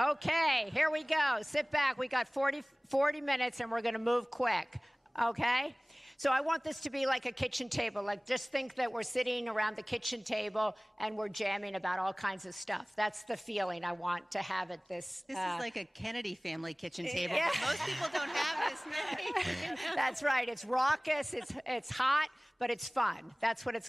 Okay, here we go. Sit back. We got 40, 40 minutes and we're going to move quick. Okay? So I want this to be like a kitchen table. Like just think that we're sitting around the kitchen table and we're jamming about all kinds of stuff. That's the feeling I want to have at this. This uh, is like a Kennedy family kitchen table. Yeah. most people don't have this many. That's right. It's raucous. It's it's hot, but it's fun. That's what it's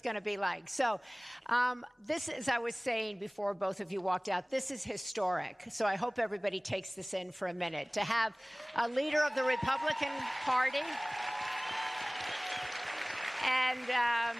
going to be like. So, um, this, as I was saying before, both of you walked out. This is historic. So I hope everybody takes this in for a minute to have a leader of the Republican Party and um,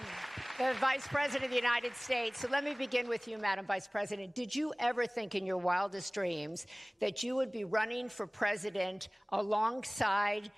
the Vice President of the United States. So let me begin with you, Madam Vice President. Did you ever think in your wildest dreams that you would be running for president alongside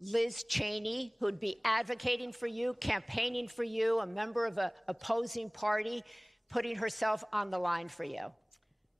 Liz Cheney, who'd be advocating for you, campaigning for you, a member of an opposing party, putting herself on the line for you?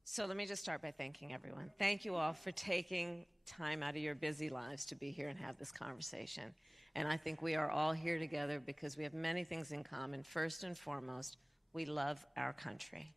So let me just start by thanking everyone. Thank you all for taking time out of your busy lives to be here and have this conversation. And I think we are all here together because we have many things in common. First and foremost, we love our country.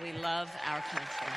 We love our country.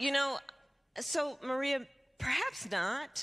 You know, so Maria, perhaps not,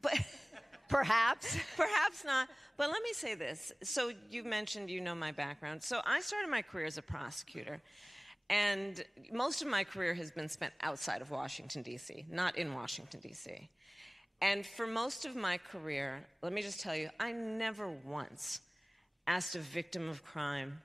but Perhaps. perhaps not. But let me say this. So you mentioned you know my background. So I started my career as a prosecutor. And most of my career has been spent outside of Washington, D.C., not in Washington, D.C. And for most of my career, let me just tell you, I never once asked a victim of crime,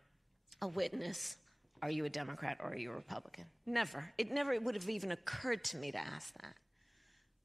a witness, are you a Democrat or are you a Republican? Never. It never would have even occurred to me to ask that.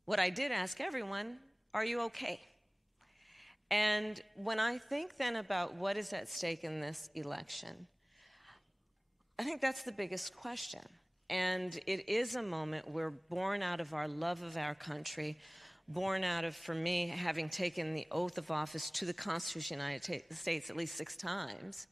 What I did ask everyone, are you okay? And when I think then about what is at stake in this election, I think that's the biggest question. And it is a moment where, born out of our love of our country, born out of, for me, having taken the oath of office to the Constitution of the United States at least six times,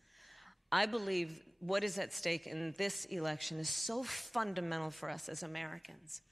I believe what is at stake in this election is so fundamental for us as Americans.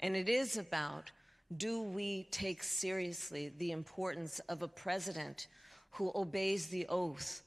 And it is about do we take seriously the importance of a president who obeys the oath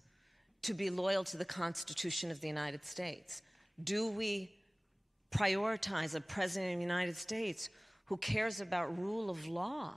to be loyal to the Constitution of the United States? Do we prioritize a president of the United States who cares about rule of law,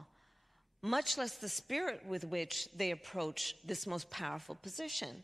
much less the spirit with which they approach this most powerful position?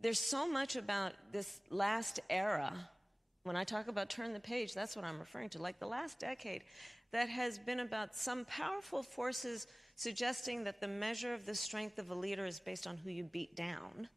There's so much about this last era. When I talk about turn the page, that's what I'm referring to, like the last decade, that has been about some powerful forces suggesting that the measure of the strength of a leader is based on who you beat down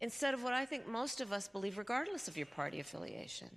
instead of what I think most of us believe, regardless of your party affiliation,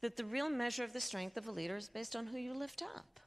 that the real measure of the strength of a leader is based on who you lift up.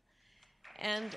And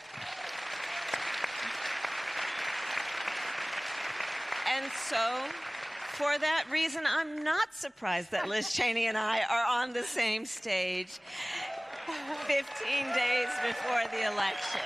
and so for that reason, I'm not surprised that Liz Cheney and I are on the same stage 15 days before the election.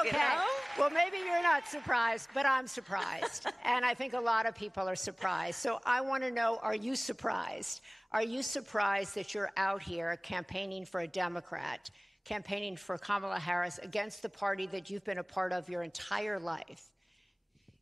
Okay. You know? Well, maybe you're not surprised, but I'm surprised. and I think a lot of people are surprised. So I want to know are you surprised? Are you surprised that you're out here campaigning for a Democrat, campaigning for Kamala Harris against the party that you've been a part of your entire life?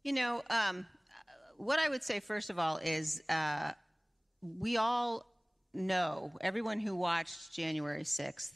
You know, um, what I would say, first of all, is uh, we all know, everyone who watched January 6th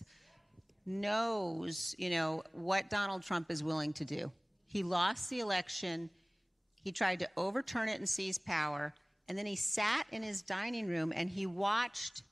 knows, you know, what Donald Trump is willing to do. He lost the election. He tried to overturn it and seize power. And then he sat in his dining room and he watched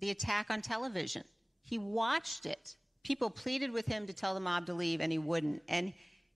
the attack on television. He watched it. People pleaded with him to tell the mob to leave, and he wouldn't. And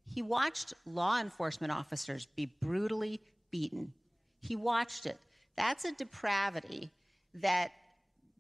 he watched law enforcement officers be brutally beaten. He watched it. That's a depravity that,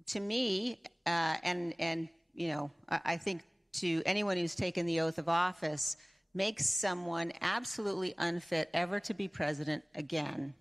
to me, uh, and and you know, I, I think to anyone who's taken the oath of office, makes someone absolutely unfit ever to be president again.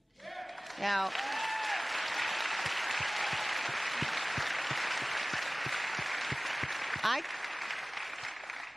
Now. I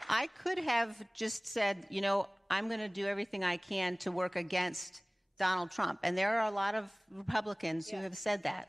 I could have just said, you know, I'm going to do everything I can to work against Donald Trump. And there are a lot of Republicans who have said that.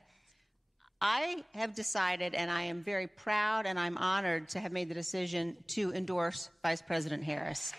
I have decided, and I am very proud and I'm honored to have made the decision to endorse Vice President Harris.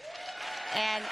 And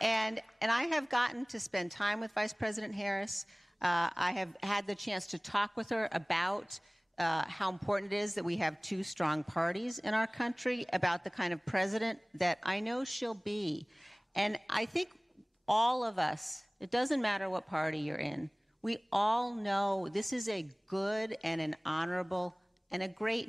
And, and I have gotten to spend time with Vice President Harris. Uh, I have had the chance to talk with her about uh, how important it is that we have two strong parties in our country, about the kind of president that I know she'll be. And I think all of us, it doesn't matter what party you're in, we all know this is a good and an honorable and a great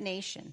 nation.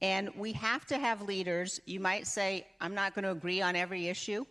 And we have to have leaders. You might say, I'm not going to agree on every issue,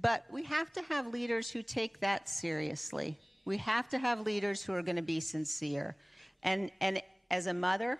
but we have to have leaders who take that seriously. We have to have leaders who are going to be sincere. And, and as a mother,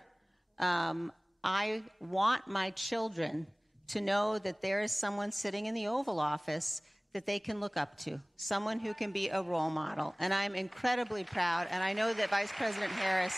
um, I want my children to know that there is someone sitting in the Oval Office that they can look up to, someone who can be a role model. And I'm incredibly proud, and I know that Vice President Harris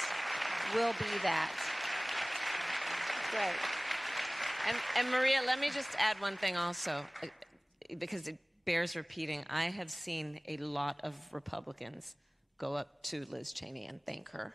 will be that. Great. And, and Maria, let me just add one thing also, because it bears repeating. I have seen a lot of Republicans go up to Liz Cheney and thank her.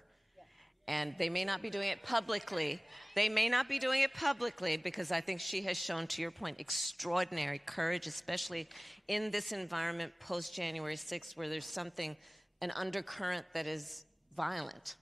And they may not be doing it publicly. They may not be doing it publicly because I think she has shown, to your point, extraordinary courage, especially in this environment post January 6th, where there's something, an undercurrent that is violent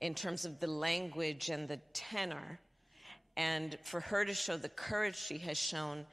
in terms of the language and the tenor. And for her to show the courage she has shown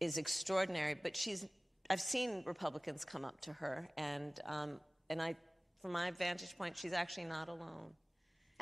is extraordinary. But she's, I've seen Republicans come up to her, and, um, and I, from my vantage point, she's actually not alone.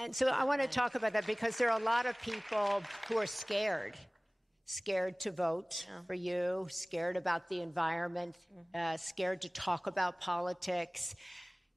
And so I want to talk about that because there are a lot of people who are scared, scared to vote yeah. for you, scared about the environment, mm-hmm. uh, scared to talk about politics.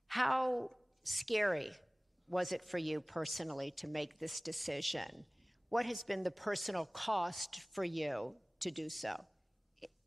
How scary was it for you personally to make this decision? What has been the personal cost for you to do so?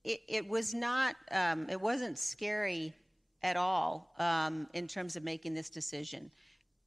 It, it was not, um, it wasn't scary at all um, in terms of making this decision.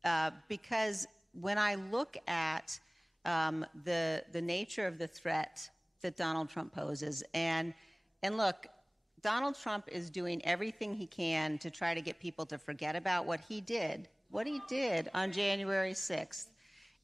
Uh, because when I look at um, the the nature of the threat that Donald Trump poses, and and look, Donald Trump is doing everything he can to try to get people to forget about what he did, what he did on January 6th,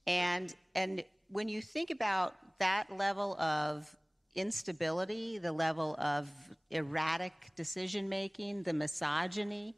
and and when you think about that level of instability, the level of erratic decision making, the misogyny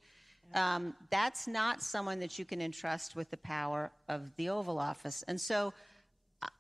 um, that's not someone that you can entrust with the power of the Oval Office. And so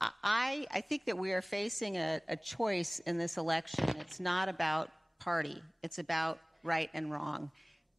I, I think that we are facing a, a choice in this election. It's not about party, it's about right and wrong.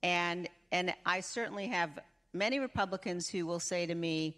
And, and I certainly have many Republicans who will say to me,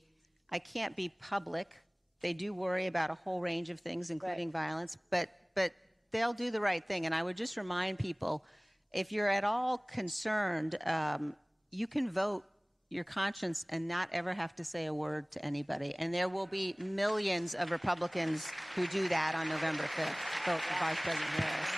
I can't be public. They do worry about a whole range of things, including right. violence, but, but they'll do the right thing. And I would just remind people if you're at all concerned, um, you can vote your conscience and not ever have to say a word to anybody. And there will be millions of Republicans who do that on November 5th. Vote for Vice President Harris.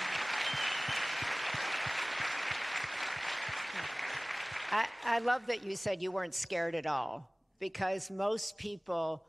I, I love that you said you weren't scared at all because most people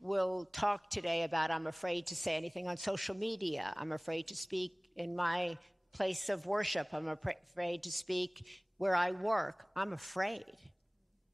will talk today about I'm afraid to say anything on social media. I'm afraid to speak in my place of worship. I'm afraid to speak where I work. I'm afraid.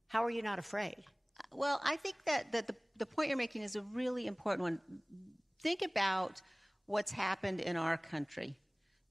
How are you not afraid? Well, I think that, that the, the point you're making is a really important one. Think about what's happened in our country.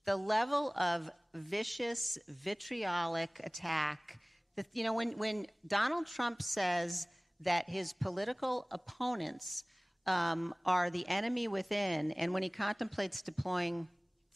The level of vicious, vitriolic attack. That, you know, when, when Donald Trump says that his political opponents um, are the enemy within, and when he contemplates deploying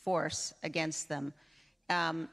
force against them. Um,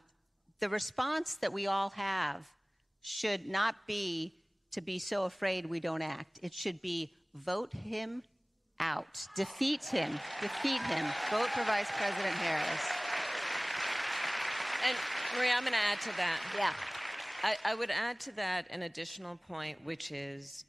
the response that we all have should not be to be so afraid we don't act. It should be vote him out, defeat him, defeat him, vote for Vice President Harris. And Maria, I'm going to add to that. Yeah. I, I would add to that an additional point, which is,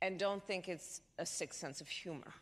and don't think it's a sick sense of humor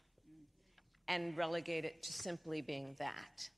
and relegate it to simply being that.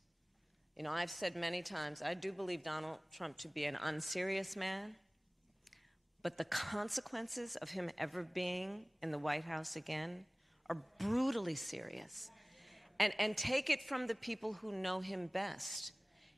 You know, I've said many times, I do believe Donald Trump to be an unserious man, but the consequences of him ever being in the White House again are brutally serious. And, and take it from the people who know him best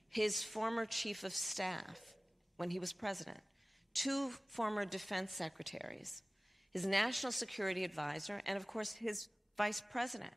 his former chief of staff when he was president, two former defense secretaries, his national security advisor, and of course his vice president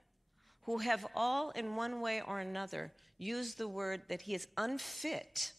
who have all, in one way or another, used the word that he is unfit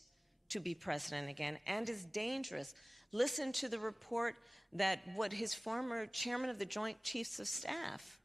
to be president again and is dangerous. Listen to the report that what his former chairman of the Joint Chiefs of Staff,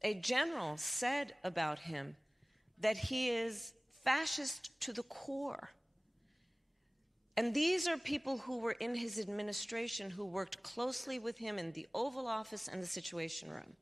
a general, said about him that he is fascist to the core. And these are people who were in his administration who worked closely with him in the Oval Office and the Situation Room.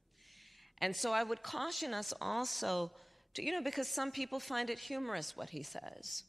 And so I would caution us also to, you know, because some people find it humorous what he says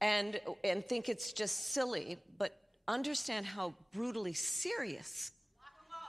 and, and think it's just silly, but understand how brutally serious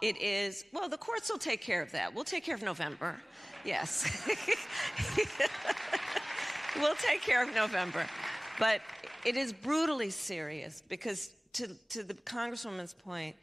it is. Well, the courts will take care of that. We'll take care of November. Yes. we'll take care of November. But it is brutally serious because, to, to the Congresswoman's point,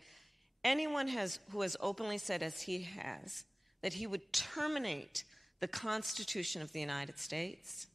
anyone has, who has openly said, as he has, that he would terminate the Constitution of the United States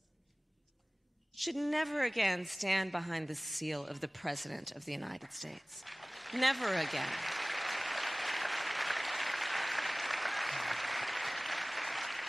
should never again stand behind the seal of the President of the United States. Never again.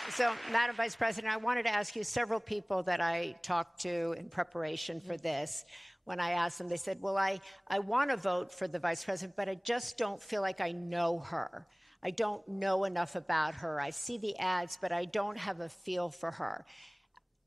So, Madam Vice President, I wanted to ask you several people that I talked to in preparation for mm-hmm. this. When I asked them, they said, Well, I, I want to vote for the Vice President, but I just don't feel like I know her. I don't know enough about her. I see the ads, but I don't have a feel for her.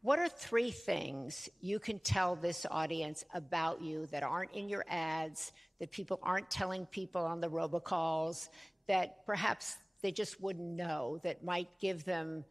What are three things you can tell this audience about you that aren't in your ads, that people aren't telling people on the robocalls, that perhaps they just wouldn't know, that might give them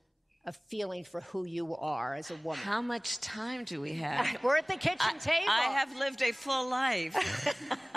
a feeling for who you are as a woman? How much time do we have? We're at the kitchen I, table. I have lived a full life.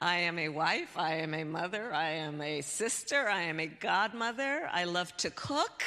I am a wife, I am a mother, I am a sister, I am a godmother, I love to cook.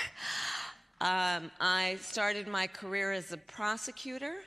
Um, I started my career as a prosecutor.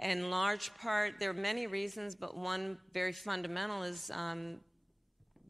In large part, there are many reasons, but one very fundamental is um,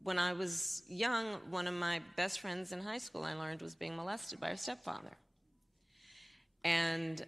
when I was young, one of my best friends in high school I learned was being molested by her stepfather. And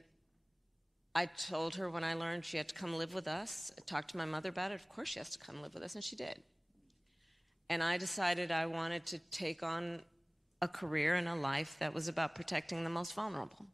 I told her when I learned she had to come live with us. I talked to my mother about it. Of course, she has to come live with us, and she did. And I decided I wanted to take on a career and a life that was about protecting the most vulnerable.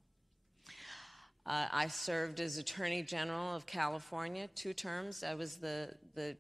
Uh, I served as Attorney General of California two terms. I was the, the,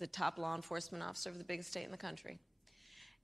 the top law enforcement officer of the biggest state in the country.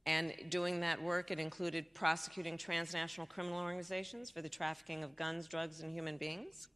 And doing that work, it included prosecuting transnational criminal organizations for the trafficking of guns, drugs, and human beings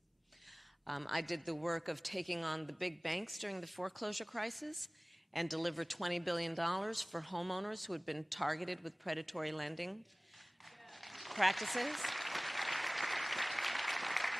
um, I did the work of taking on the big banks during the foreclosure crisis and delivered $20 billion for homeowners who had been targeted with predatory lending practices.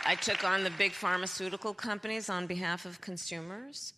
I took on the big pharmaceutical companies on behalf of consumers.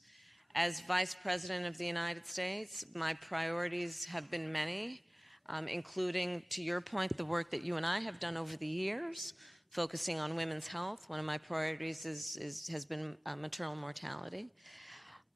As Vice President of the United States, my priorities have been many, um, including, to your point, the work that you and I have done over the years focusing on women's health. One of my priorities is, is has been uh, maternal mortality.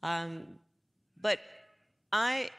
Um, but I,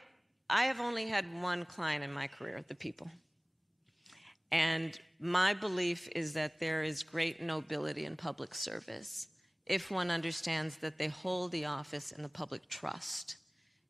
I have only had one client in my career, the people. And my belief is that there is great nobility in public service if one understands that they hold the office in the public trust.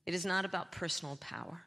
It is not about personal power.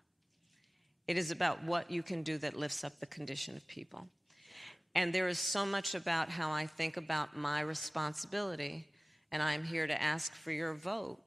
It is about what you can do that lifts up the condition of people. And there is so much about how I think about my responsibility, and I'm here to ask for your vote.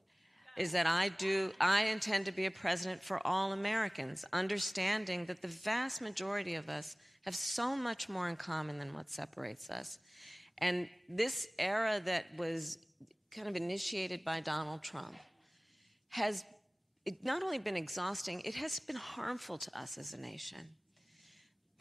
Is that I do, I intend to be a president for all Americans, understanding that the vast majority of us have so much more in common than what separates us. And this era that was kind of initiated by Donald Trump has not only been exhausting, it has been harmful to us as a nation.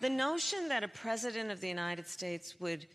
The notion that a president of the United States would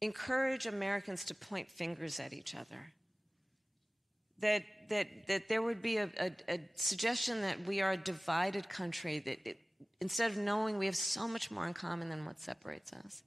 encourage Americans to point fingers at each other, that, that, that there would be a, a, a suggestion that we are a divided country, that it, instead of knowing we have so much more in common than what separates us.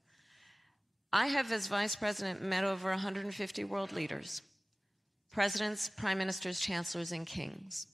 I have, as vice president, met over 150 world leaders presidents, prime ministers, chancellors, and kings.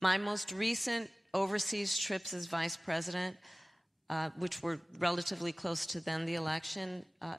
My most recent overseas trips as vice president uh, which were relatively close to then the election, uh,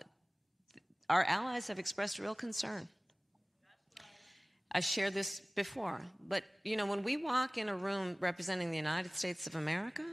our allies have expressed real concern. I shared this before, but you know, when we walk in a room representing the United States of America,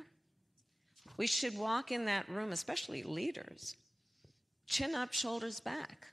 We should walk in that room, especially leaders, chin up, shoulders back,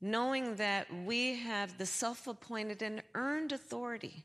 knowing that we have the self appointed and earned authority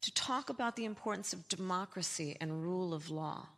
to talk about the importance of democracy and rule of law.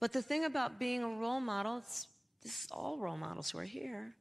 But the thing about being a role model, it's, this is all role models who are here.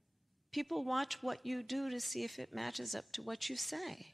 People watch what you do to see if it matches up to what you say.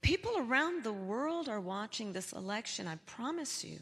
People around the world are watching this election, I promise you.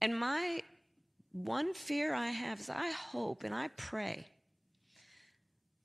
And my one fear I have is I hope and I pray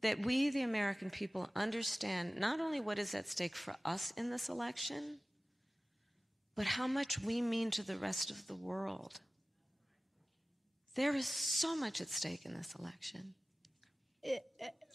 that we, the American people, understand not only what is at stake for us in this election, but how much we mean to the rest of the world. There is so much at stake in this election.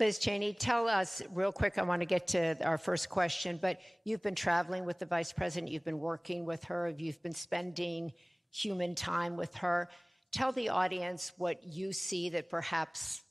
Liz Cheney, tell us real quick. I want to get to our first question, but you've been traveling with the vice president, you've been working with her, you've been spending human time with her. Tell the audience what you see that perhaps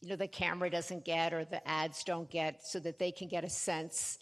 you know the camera doesn't get or the ads don't get, so that they can get a sense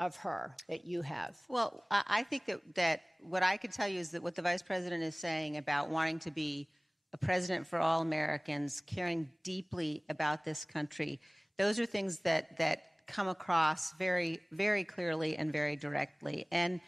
of her that you have. Well, I think that, that what I could tell you is that what the vice president is saying about wanting to be a president for all Americans, caring deeply about this country, those are things that, that come across very, very clearly and very directly. And,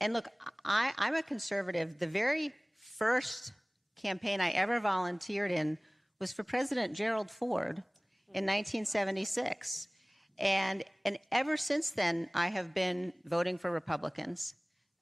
and look, I, I'm a conservative. The very first campaign I ever volunteered in was for President Gerald Ford in mm-hmm. 1976. And, and ever since then, I have been voting for Republicans.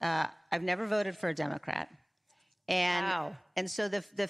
Uh, I've never voted for a Democrat. And, Wow. and so the, the,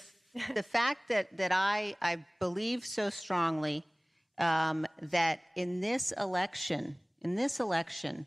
the fact that, that I, I believe so strongly um, that in this election, in this election,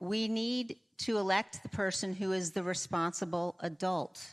we need to elect the person who is the responsible adult.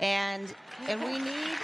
And, and we need.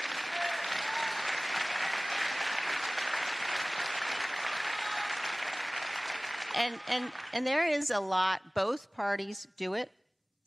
And and and there is a lot both parties do it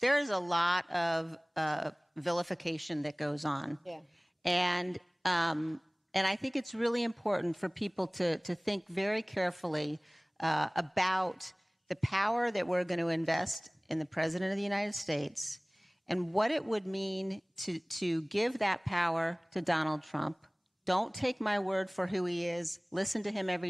there is a lot of uh, vilification that goes on Yeah. and um, and i think it's really important for people to to think very carefully uh, about the power that we're going to invest in the president of the united states and what it would mean to to give that power to donald trump don't take my word for who he is. Listen to him every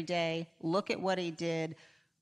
day. Look at what he did.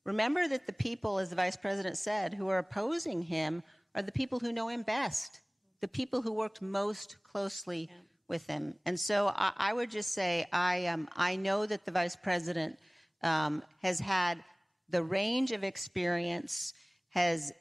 Remember that the people, as the vice president said, who are opposing him are the people who know him best, the people who worked most closely with him. And so I, I would just say I, um, I know that the vice president um, has had the range of experience, has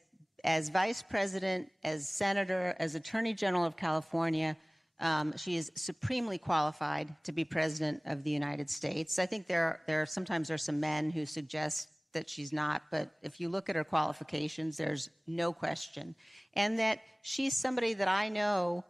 as vice president, as senator, as attorney general of California, um, she is supremely qualified to be president of the United States. I think there, are, there are, sometimes there are some men who suggest that she's not, but if you look at her qualifications, there's no question. And that she's somebody that I know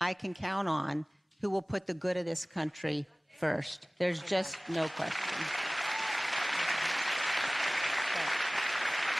I can count on who will put the good of this country first. There's just no question.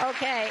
Okay.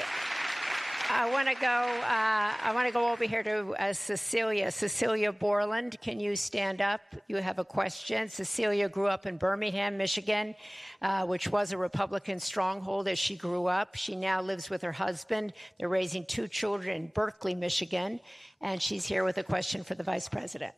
I want to go. Uh, I want to go over here to uh, Cecilia. Cecilia Borland, can you stand up? You have a question. Cecilia grew up in Birmingham, Michigan, uh, which was a Republican stronghold as she grew up. She now lives with her husband. They're raising two children in Berkley, Michigan, and she's here with a question for the Vice President.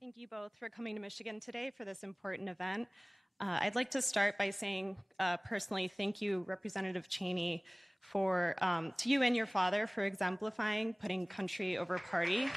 Thank you both for coming to Michigan today for this important event. Uh, I'd like to start by saying uh, personally, thank you, Representative Cheney, for um, to you and your father for exemplifying putting country over party.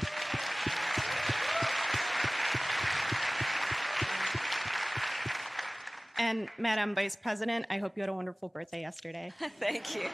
And Madam Vice President, I hope you had a wonderful birthday yesterday. Thank you.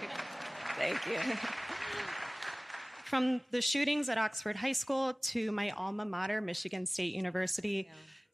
Thank you. From the shootings at Oxford High School to my alma mater, Michigan State University,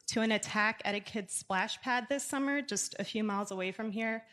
to an attack at a kid's splash pad this summer, just a few miles away from here,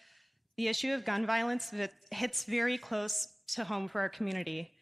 the issue of gun violence hits very close to home for our community.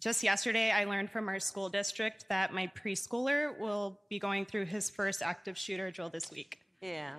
Just yesterday, I learned from our school district that my preschooler will be going through his first active shooter drill this week. Yeah.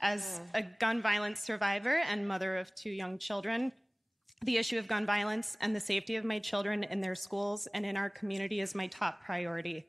As a gun violence survivor and mother of two young children, the issue of gun violence and the safety of my children in their schools and in our community is my top priority.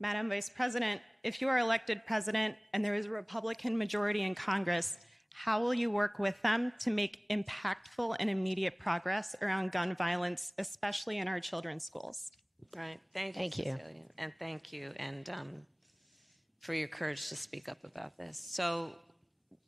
Madam Vice President, if you are elected president and there is a Republican majority in Congress, how will you work with them to make impactful and immediate progress around gun violence, especially in our children's schools? Right. Thank you. Thank you. Cecilia. And thank you. And um, for your courage to speak up about this. So,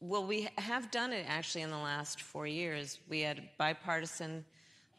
well, we have done it actually in the last four years. We had a bipartisan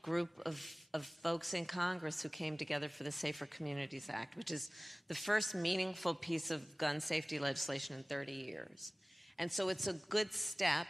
group of, of folks in Congress who came together for the Safer Communities Act, which is the first meaningful piece of gun safety legislation in 30 years. And so it's a good step,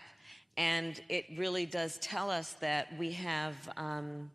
and it really does tell us that we have. Um,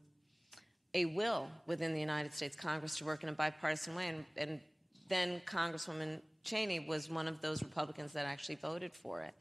a will within the United States Congress to work in a bipartisan way. And, and, then Congresswoman Cheney was one of those Republicans that actually voted for it.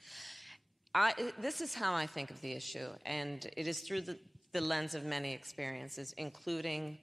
I, this is how I think of the issue, and it is through the, the lens of many experiences, including.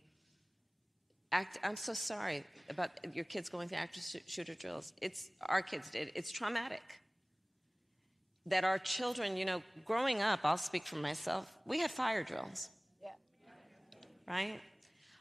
Act, I'm so sorry about your kids going through active shooter drills. It's our kids did. It's traumatic. That our children, you know, growing up, I'll speak for myself. We had fire drills right?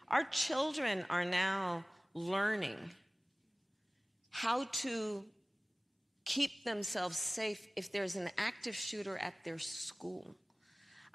Our children are now learning how to keep themselves safe if there's an active shooter at their school.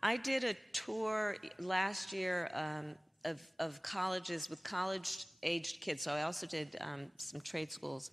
I did a tour last year um, of, of, colleges with college aged kids, so I also did um, some trade schools.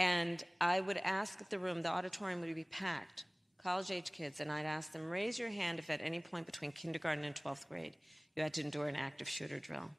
And I would ask the room, the auditorium would be packed, college age kids, and I'd ask them, raise your hand if at any point between kindergarten and 12th grade you had to endure an active shooter drill.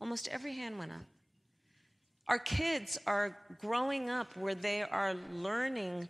Almost every hand went up. Our kids are growing up where they are learning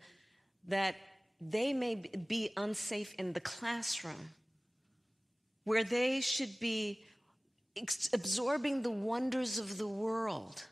that they may be unsafe in the classroom, where they should be absorbing the wonders of the world.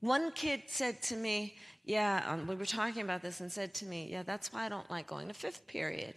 One kid said to me, Yeah, um, we were talking about this, and said to me, Yeah, that's why I don't like going to fifth period.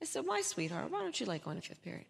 I said, Why, sweetheart? Why don't you like going to fifth period?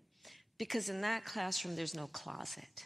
Because in that classroom, there's no closet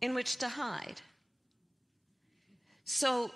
in which to hide. So,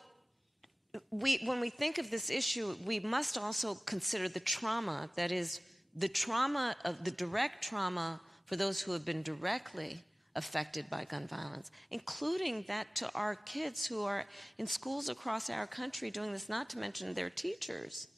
we, when we think of this issue, we must also consider the trauma that is the trauma of the direct trauma for those who have been directly affected by gun violence, including that to our kids who are in schools across our country doing this, not to mention their teachers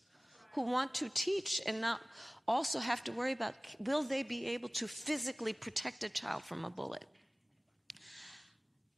who want to teach and not also have to worry about will they be able to physically protect a child from a bullet?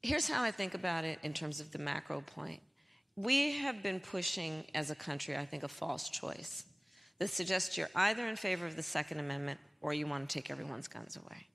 Here's how I think about it in terms of the macro point. We have been pushing as a country, I think, a false choice that suggests you're either in favor of the Second Amendment or you want to take everyone's guns away.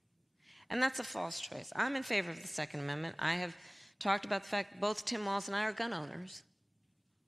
And that's a false choice. I'm in favor of the Second Amendment. I have talked about the fact both Tim Walz and I are gun owners.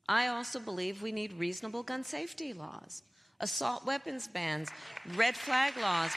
I also believe we need reasonable gun safety laws assault weapons bans, red flag laws,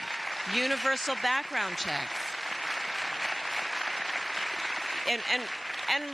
universal background checks. And, and, and,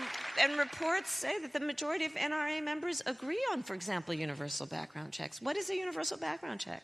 and reports say that the majority of NRA members agree on, for example, universal background checks. What is a universal background check?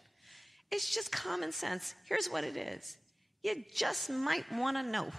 It's just common sense. Here's what it is you just might want to know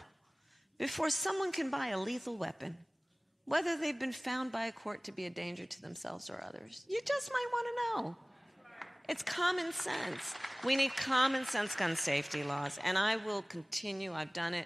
before someone can buy a lethal weapon whether they've been found by a court to be a danger to themselves or others. You just might want to know. It's common sense. We need common sense gun safety laws. And I will continue, I've done it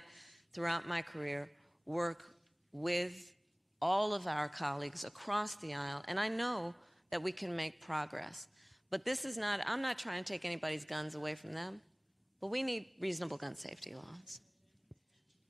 throughout my career, work with all of our colleagues across the aisle. And I know that we can make progress. But this is not, I'm not trying to take anybody's guns away from them, but we need reasonable gun safety laws.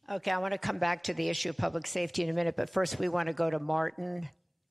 Okay, I want to come back to the issue of public safety in a minute, but first we want to go to Martin.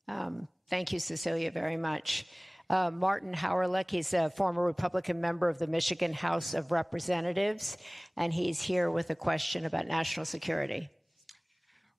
Um, thank you, Cecilia, very much uh, Martin Howrylak. He's a former Republican member of the Michigan House of Representatives, and he's here with a question about national security.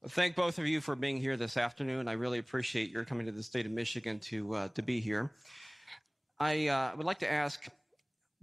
Well, thank both of you for being here this afternoon. I really appreciate your coming to the state of Michigan to uh, to be here. I uh, would like to ask,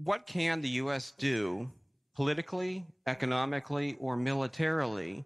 what can the U.S. do politically, economically, or militarily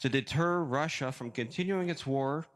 to deter Russia from continuing its war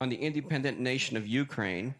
on the independent nation of Ukraine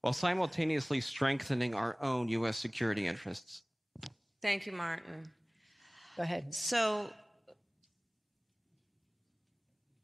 while simultaneously strengthening our own U.S. security interests? Thank you, Martin. Go ahead. So,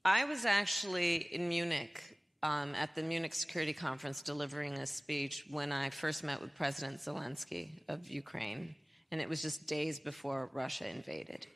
I was actually in Munich um, at the Munich Security Conference delivering a speech when I first met with President Zelensky of Ukraine, and it was just days before Russia invaded.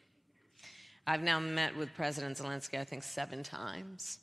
I've now met with President Zelensky, I think, seven times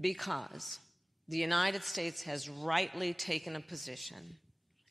because the United States has rightly taken a position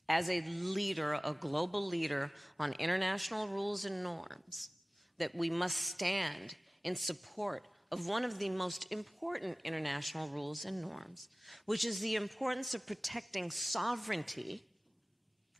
as a leader, a global leader on international rules and norms, that we must stand in support of one of the most important international rules and norms, which is the importance of protecting sovereignty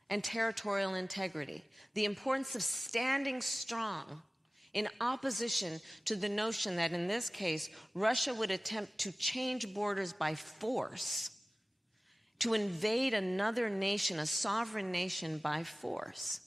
and territorial integrity, the importance of standing strong in opposition to the notion that in this case, Russia would attempt to change borders by force, to invade another nation, a sovereign nation, by force.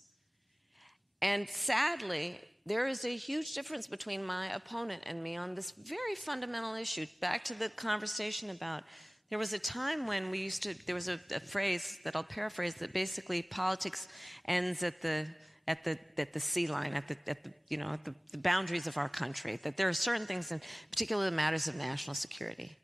And sadly, there is a huge difference between my opponent and me on this very fundamental issue. Back to the conversation about there was a time when we used to, there was a, a phrase that I'll paraphrase that basically politics ends at the at the at the sea line, at the at the you know at the, the boundaries of our country. That there are certain things, in particular matters of national security,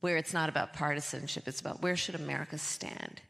where it's not about partisanship. It's about where should America stand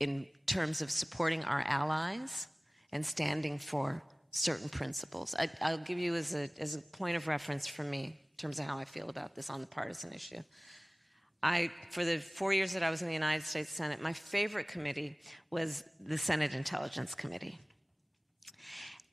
in terms of supporting our allies and standing for certain principles. I, will give you as a as a point of reference for me in terms of how I feel about this on the partisan issue. I, for the four years that I was in the United States Senate, my favorite committee was the Senate Intelligence Committee.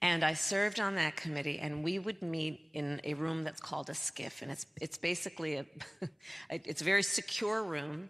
And I served on that committee, and we would meet in a room that's called a SCIF, and it's it's basically a it's a very secure room.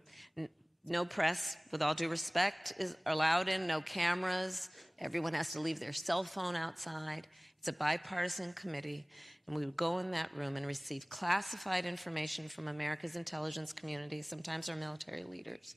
No press, with all due respect, is allowed in. No cameras. Everyone has to leave their cell phone outside. It's a bipartisan committee, and we would go in that room and receive classified information from America's intelligence community, sometimes our military leaders,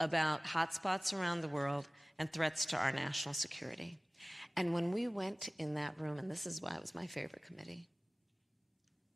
about hotspots around the world and threats to our national security. And when we went in that room, and this is why it was my favorite committee,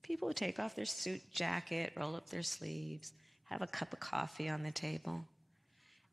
people would take off their suit jacket, roll up their sleeves, have a cup of coffee on the table.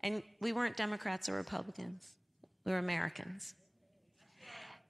And we weren't Democrats or Republicans, we were Americans.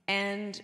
And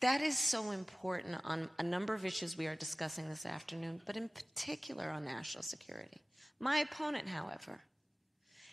that is so important on a number of issues we are discussing this afternoon, but in particular on national security. My opponent, however,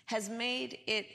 has made it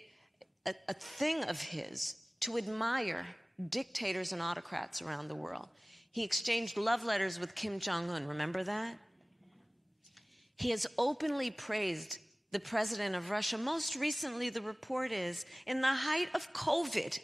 a, a thing of his to admire dictators and autocrats around the world. He exchanged love letters with Kim Jong un, remember that? He has openly praised the president of Russia. Most recently, the report is in the height of COVID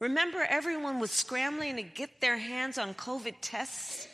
Remember, everyone was scrambling to get their hands on COVID tests?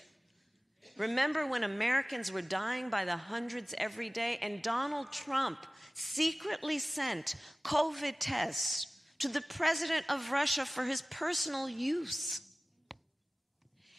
Remember when Americans were dying by the hundreds every day and Donald Trump secretly sent COVID tests to the president of Russia for his personal use?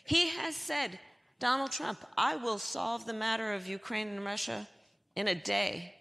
He has said, Donald Trump, I will solve the matter of Ukraine and Russia in a day.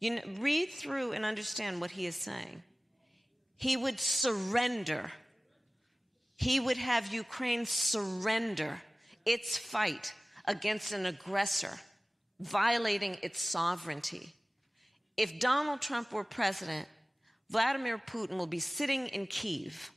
You know, read through and understand what he is saying. He would surrender he would have Ukraine surrender its fight against an aggressor, violating its sovereignty. If Donald Trump were president, Vladimir Putin will be sitting in Kiev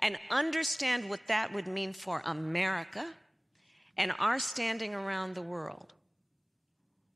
and understand what that would mean for America and our standing around the world.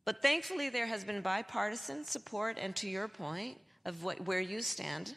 But thankfully, there has been bipartisan support, and to your point of what, where you stand,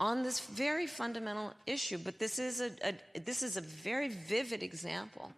on this very fundamental issue. But this is a, a, this is a very vivid example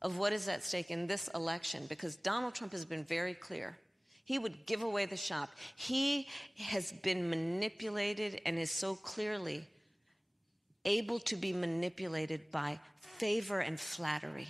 of what is at stake in this election because Donald Trump has been very clear. He would give away the shop. He has been manipulated and is so clearly able to be manipulated by favor and flattery,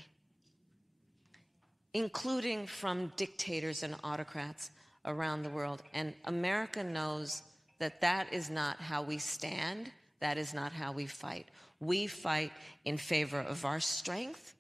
including from dictators and autocrats around the world. And America knows that that is not how we stand, that is not how we fight. We fight in favor of our strength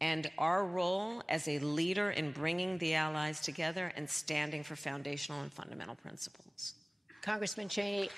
and our role as a leader in bringing the allies together and standing for foundational and fundamental principles. Congressman Cheney.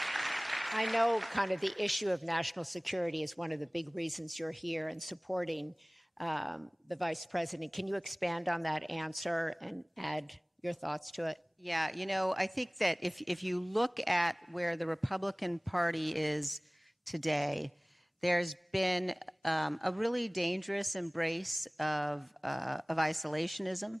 I know kind of the issue of national security is one of the big reasons you're here and supporting um, the vice president. Can you expand on that answer and add your thoughts to it? Yeah, you know, I think that if, if you look at where the Republican Party is today, there's been um, a really dangerous embrace of, uh, of isolationism,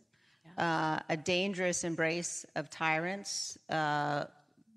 yeah. uh, a dangerous embrace of tyrants. Uh,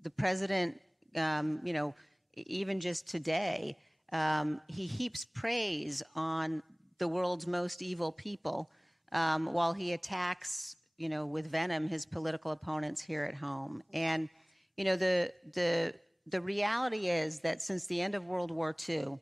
the president, um, you know, even just today, um, he heaps praise on the world's most evil people um, while he attacks you know, with venom his political opponents here at home. And, you know, the, the, the reality is that since the end of World War II,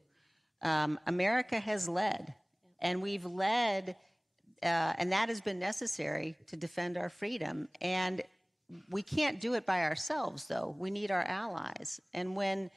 um, America has led, and we've led, uh, and that has been necessary to defend our freedom. And we can't do it by ourselves, though. We need our allies. And when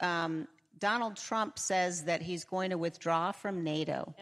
um, Donald Trump says that he's going to withdraw from NATO,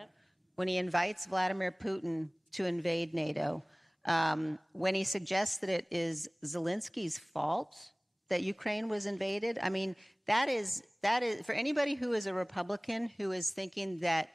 when he invites Vladimir Putin to invade NATO, um, when he suggests that it is Zelensky's fault that Ukraine was invaded, I mean, that is that is for anybody who is a Republican who is thinking that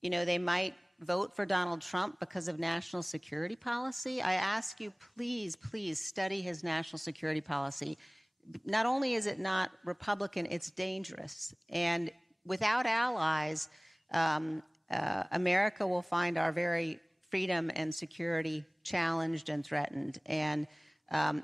you know they might vote for Donald Trump because of national security policy. I ask you, please, please study his national security policy. Not only is it not Republican, it's dangerous. And without allies, um, uh, America will find our very freedom and security challenged and threatened. And um,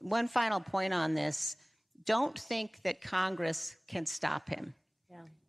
one final point on this don't think that Congress can stop him.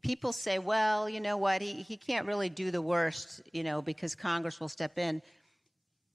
People say, well, you know what, he, he can't really do the worst, you know, because Congress will step in.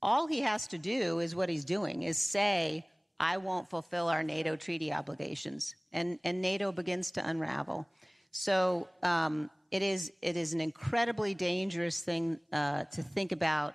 All he has to do is what he's doing, is say, I won't fulfill our NATO treaty obligations. And, and NATO begins to unravel. So um, it, is, it is an incredibly dangerous thing uh, to think about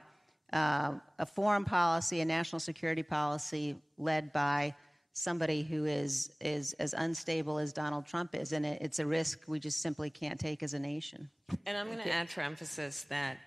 uh, a foreign policy, a national security policy led by somebody who is, is as unstable as Donald Trump is. And it, it's a risk we just simply can't take as a nation. And I'm going to add for emphasis that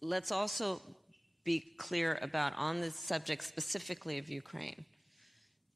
let's also be clear about on the subject specifically of Ukraine.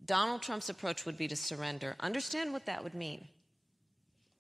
Donald Trump's approach would be to surrender. Understand what that would mean.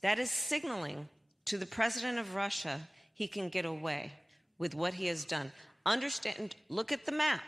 That is signaling to the president of Russia he can get away with what he has done. Understand, look at the map.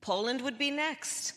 Poland would be next.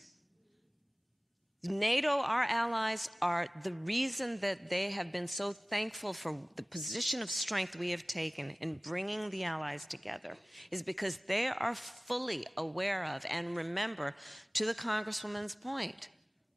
NATO, our allies, are the reason that they have been so thankful for the position of strength we have taken in bringing the allies together, is because they are fully aware of and remember, to the Congresswoman's point,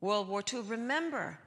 World War II. Remember,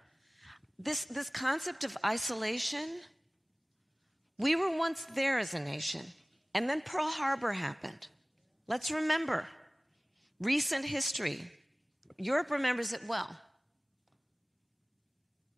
this, this concept of isolation, we were once there as a nation, and then Pearl Harbor happened. Let's remember recent history. Europe remembers it well.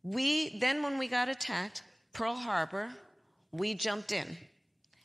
We, then when we got attacked, Pearl Harbor, we jumped in.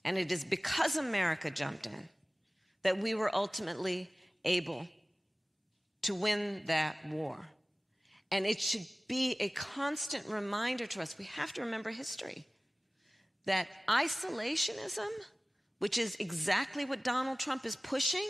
And it is because America jumped in that we were ultimately able to win that war. And it should be a constant reminder to us we have to remember history that isolationism, which is exactly what Donald Trump is pushing,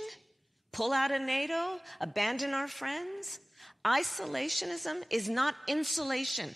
pull out of NATO, abandon our friends, Isolationism is not insulation.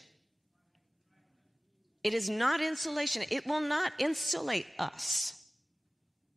It is not insulation. It will not insulate us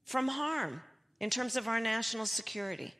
from harm in terms of our national security.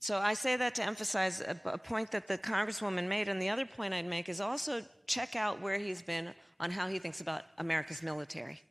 So I say that to emphasize a, a, point that the Congresswoman made. And the other point I'd make is also check out where he's been on how he thinks about America's military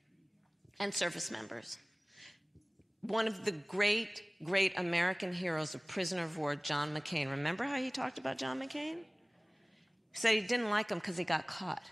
and service members one of the great, great American heroes of prisoner of war, John McCain. Remember how he talked about John McCain? He said he didn't like him because he got caught.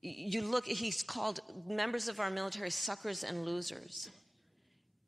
You look, he's called members of our military suckers and losers.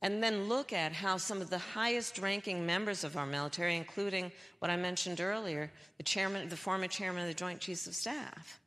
And then look at how some of the highest ranking members of our military, including what I mentioned earlier, the chairman, the former chairman of the Joint Chiefs of Staff,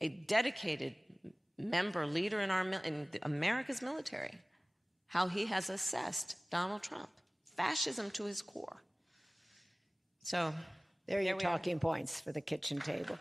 a dedicated member, leader in, our, in America's military, how he has assessed Donald Trump. Fascism to his core. So, there are your talking are. points for the kitchen table.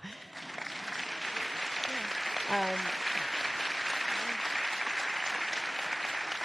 Um,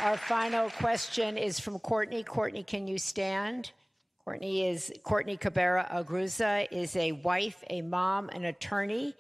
our final question is from Courtney. Courtney, can you stand? Courtney is Courtney Cabrera Agruza is a wife, a mom, an attorney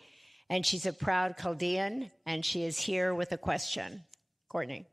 and she's a proud Chaldean, and she is here with a question. Courtney.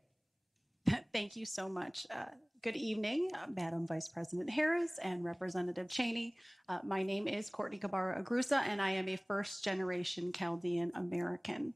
Thank you so much. Uh, good evening, uh, Madam Vice President Harris and Representative Cheney. Uh, my name is Courtney Kabara Agrusa, and I am a first generation Chaldean American.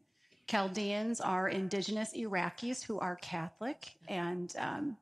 Chaldeans are indigenous Iraqis who are Catholic, and um,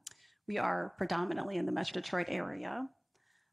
we are predominantly in the Metro Detroit area.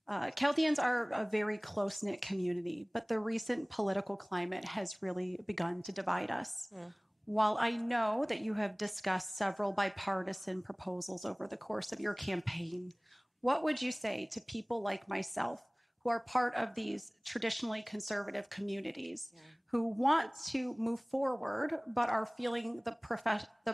Uh, Chaldeans are a very close knit community, but the recent political climate has really begun to divide us. Mm. While I know that you have discussed several bipartisan proposals over the course of your campaign, what would you say to people like myself who are part of these traditionally conservative communities who want to move forward but are feeling the, prof- the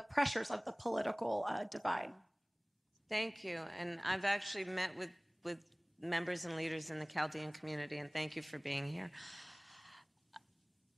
pressures of the political uh, divide? Thank you. And I've actually met with, with members and leaders in the Chaldean community, and thank you for being here.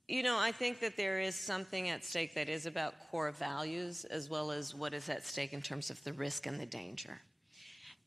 You know, I think that there is something at stake that is about core values as well as what is at stake in terms of the risk and the danger.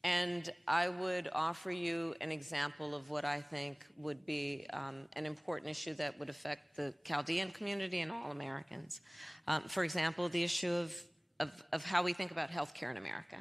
And I would offer you an example of what I think would be um, an important issue that would affect the Chaldean community and all Americans. Um, for example, the issue of, of, of how we think about healthcare in America.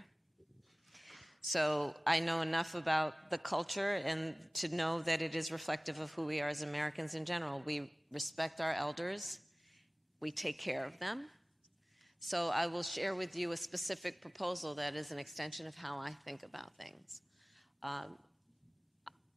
So I know enough about the culture and to know that it is reflective of who we are as Americans in general. We respect our elders, we take care of them. So I will share with you a specific proposal that is an extension of how I think about things. Um,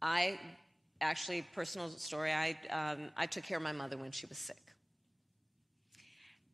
I actually, personal story, I, um, I took care of my mother when she was sick.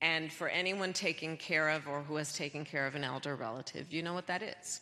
And for anyone taking care of or who has taken care of an elder relative, you know what that is.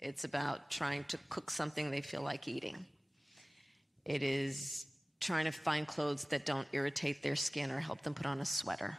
It's about trying to cook something they feel like eating. It is trying to find clothes that don't irritate their skin or help them put on a sweater.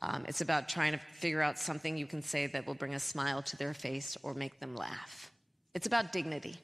Um, it's about trying to figure out something you can say that will bring a smile to their face or make them laugh. It's about dignity.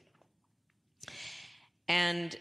And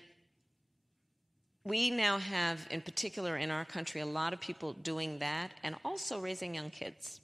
we now have, in particular in our country, a lot of people doing that and also raising young kids.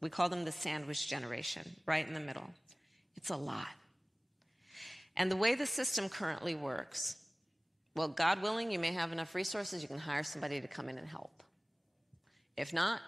We call them the sandwich generation, right in the middle. It's a lot. And the way the system currently works, well, God willing, you may have enough resources, you can hire somebody to come in and help. If not,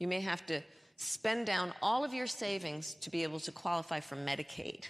you may have to spend down all of your savings to be able to qualify for Medicaid.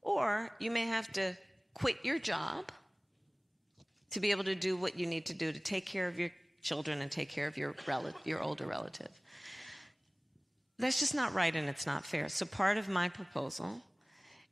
Or you may have to quit your job to be able to do what you need to do to take care of your children and take care of your, rel- your older relative. That's just not right and it's not fair. So, part of my proposal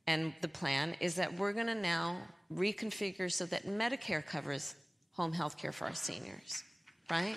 and the plan is that we're going to now reconfigure so that Medicare covers home health care for our seniors, right?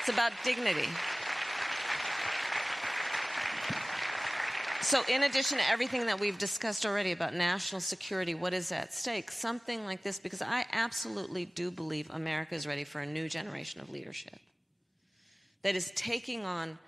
It's about dignity. So, in addition to everything that we've discussed already about national security, what is at stake? Something like this, because I absolutely do believe America is ready for a new generation of leadership that is taking on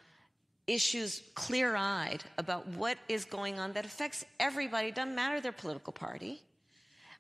issues clear eyed about what is going on that affects everybody, doesn't matter their political party.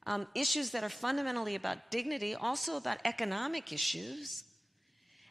Um, issues that are fundamentally about dignity, also about economic issues,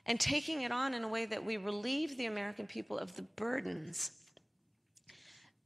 and taking it on in a way that we relieve the American people of the burdens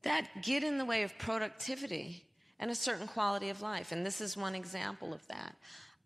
that get in the way of productivity and a certain quality of life. And this is one example of that.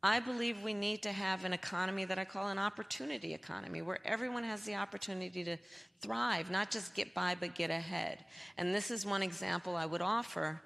I believe we need to have an economy that I call an opportunity economy, where everyone has the opportunity to thrive, not just get by, but get ahead. And this is one example I would offer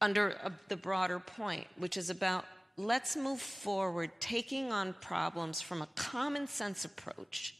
under a, the broader point, which is about let's move forward taking on problems from a common sense approach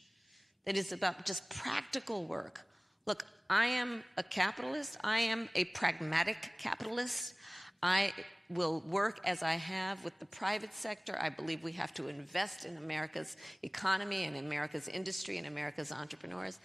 that is about just practical work. Look, I am a capitalist, I am a pragmatic capitalist. I will work as I have with the private sector. I believe we have to invest in America's economy and America's industry and America's entrepreneurs.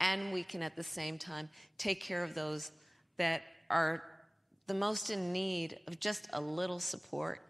And we can at the same time take care of those that are the most in need of just a little support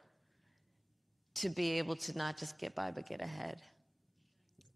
to be able to not just get by, but get ahead.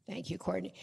Thank you, Courtney.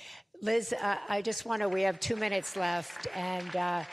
Liz, uh, I just want to, we have two minutes left. And uh,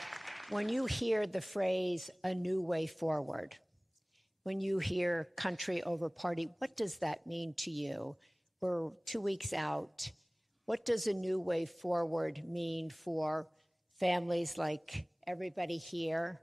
when you hear the phrase a new way forward, when you hear country over party, what does that mean to you? We're two weeks out. What does a new way forward mean for families like everybody here,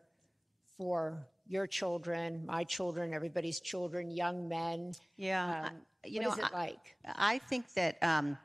for your children, my children, everybody's children, young men? Yeah, Um, you what know, is it I- like? I think that um,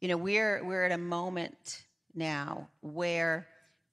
you know we're we're at a moment now where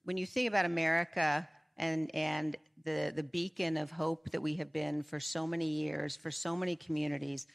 when you think about America and and the the beacon of hope that we have been for so many years for so many communities,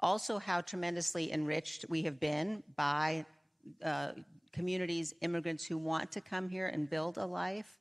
also how tremendously enriched we have been by uh, communities, immigrants who want to come here and build a life.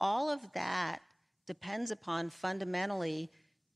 All of that depends upon fundamentally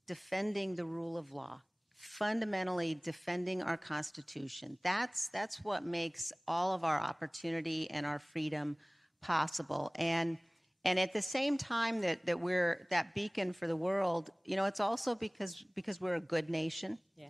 defending the rule of law, fundamentally defending our Constitution. That's, that's what makes all of our opportunity and our freedom possible. And, and at the same time that, that we're that beacon for the world, you know, it's also because, because we're a good nation. Yeah.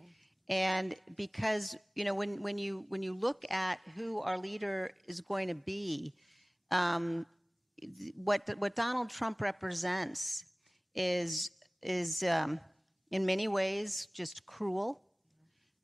And because, you know, when, when, you, when you look at who our leader is going to be, um, what, what Donald Trump represents is, is um, in many ways just cruel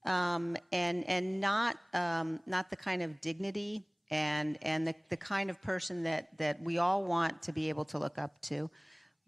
um, and, and not, um, not the kind of dignity and, and the, the kind of person that, that we all want to be able to look up to.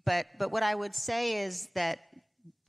But, but what I would say is that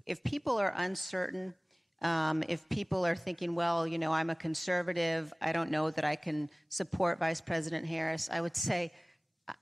if people are uncertain, um, if people are thinking, well, you know, I'm a conservative, I don't know that I can support Vice President Harris, I would say,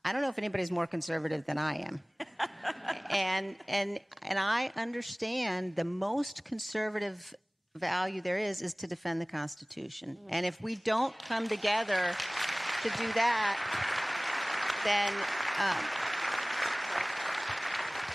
I don't know if anybody's more conservative than I am. and, and, and I understand the most conservative value there is is to defend the Constitution. And if we don't come together to do that, then. Um,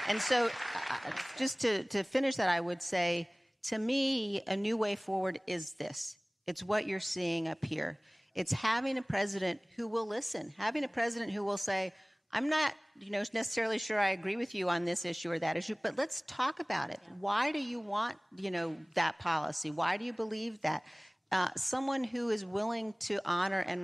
and so, uh, just to, to finish that, I would say to me, a new way forward is this it's what you're seeing up here. It's having a president who will listen, having a president who will say, I'm not, you know, necessarily sure I agree with you on this issue or that issue, but let's talk about it. Why do you want, you know, that policy? Why do you believe that? Uh, someone who is willing to honor and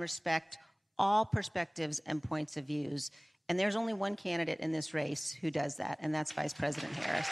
respect all perspectives and points of views. And there's only one candidate in this race who does that, and that's Vice President Harris.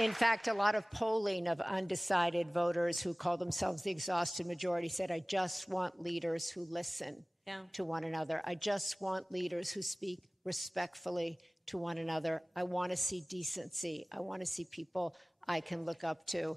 In, fact, a lot of polling of undecided voters who call themselves the exhausted majority said, I just want leaders who listen yeah. to one another. I just want leaders who speak respectfully to one another. I want to see decency. I want to see people I can look up to.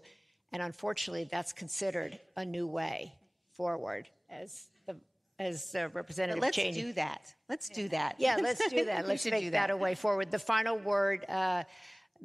And unfortunately, that's considered a new way forward as the as uh, Representative but let's Cheney. do that. Let's do that. Yeah, let's do that. Let's make that. that. a way forward. The final word, uh,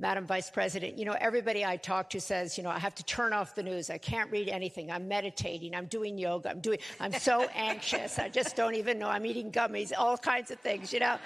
Madam Vice President, you know, everybody I talk to says, you know, I have to turn off the news. I can't read anything. I'm meditating. I'm doing yoga. I'm doing, I'm so anxious. I just don't even know. I'm eating gummies, all kinds of things, you know.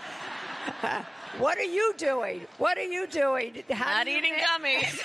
Uh, what are you doing? What are you doing? How Not do eating gummies.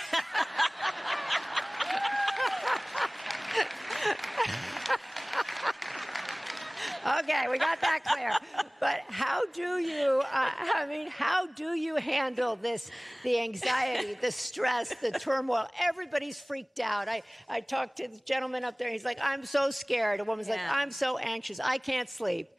okay, we got that clear. But how do you, uh, I mean, how do you handle this, the anxiety, the stress, the turmoil? Everybody's freaked out. I, I talked to the gentleman up there, he's like, I'm so scared. A woman's yeah. like, I'm so anxious. I can't sleep.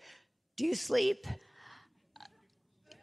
Do you sleep?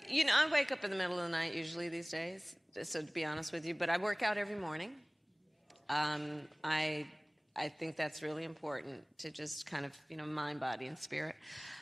You know, I wake up in the middle of the night usually these days, so to be honest with you, but I work out every morning. Um, I I think that's really important to just kind of you know mind, body, and spirit.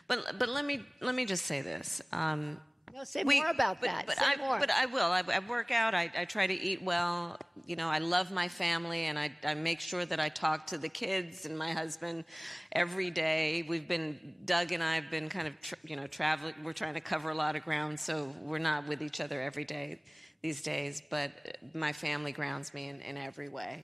But but let me let me just say this. Um, no, say we, more about but, that. But say I, more. But I will. I, I work out. I, I, try to eat well. You know, I love my family, and I, I make sure that I talk to the kids and my husband every day. We've been Doug and I have been kind of you know traveling. We're trying to cover a lot of ground, so we're not with each other every day these days. But my family grounds me in, in every way.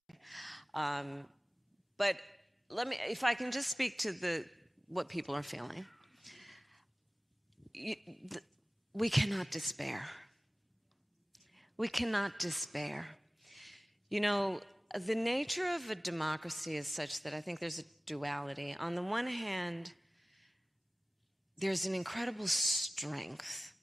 Um, but let me, if I can just speak to the what people are feeling. We cannot despair. We cannot despair. You know, the nature of a democracy is such that I think there's a duality. On the one hand, there's an incredible strength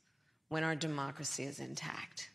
when our democracy is intact,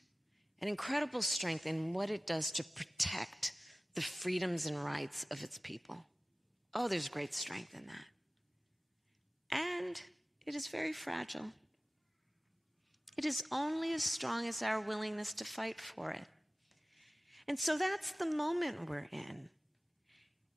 an incredible strength in what it does to protect the freedoms and rights of its people. Oh, there's great strength in that. And it is very fragile. It is only as strong as our willingness to fight for it. And so that's the moment we're in.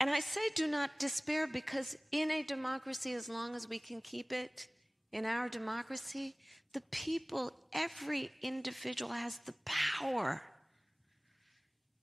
And I say do not despair because in a democracy, as long as we can keep it in our democracy, the people, every individual has the power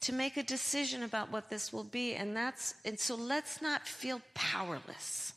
to make a decision about what this will be. And that's, and so let's not feel powerless.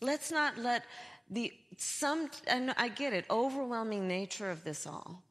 Let's not let the, some, and I get it, overwhelming nature of this all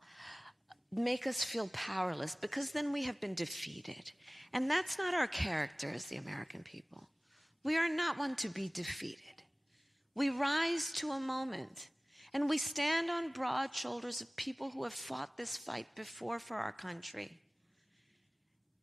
make us feel powerless because then we have been defeated. And that's not our character as the American people. We are not one to be defeated. We rise to a moment and we stand on broad shoulders of people who have fought this fight before for our country.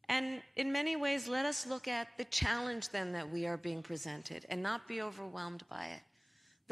And in many ways, let us look at the challenge then that we are being presented and not be overwhelmed by it.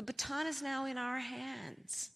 The baton is now in our hands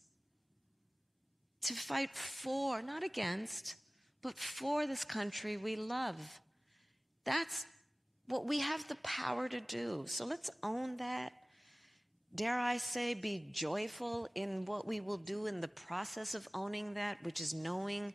to fight for, not against, but for this country we love. That's what we have the power to do. So let's own that. Dare I say, be joyful in what we will do in the process of owning that, which is knowing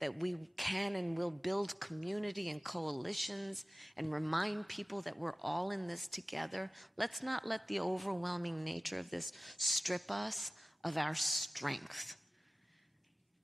that we can and will build community and coalitions and remind people that we're all in this together. Let's not let the overwhelming nature of this strip us of our strength.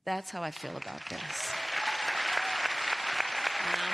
That's how I feel about this. You know?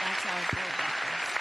That's how I feel about this.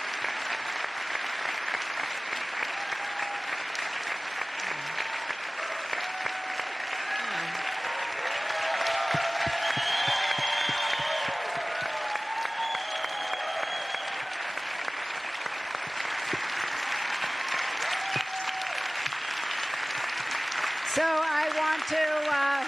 So I want to uh,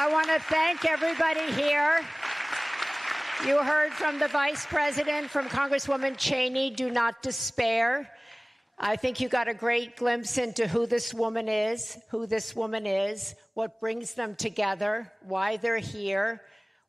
I want to thank everybody here. You heard from the Vice President, from Congresswoman Cheney. Do not despair. I think you got a great glimpse into who this woman is, who this woman is, what brings them together, why they're here,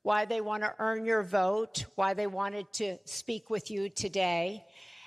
why they want to earn your vote, why they wanted to speak with you today.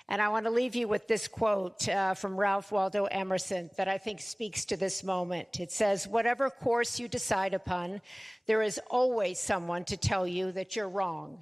And I want to leave you with this quote uh, from Ralph Waldo Emerson that I think speaks to this moment. It says, Whatever course you decide upon, there is always someone to tell you that you're wrong.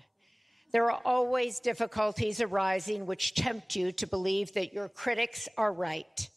There are always difficulties arising which tempt you to believe that your critics are right.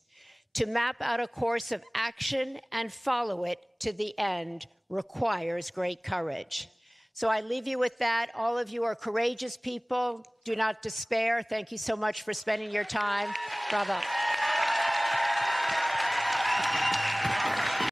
To map out a course of action and follow it to the end requires great courage. So I leave you with that. All of you are courageous people. Do not despair. Thank you so much for spending your time. Bravo.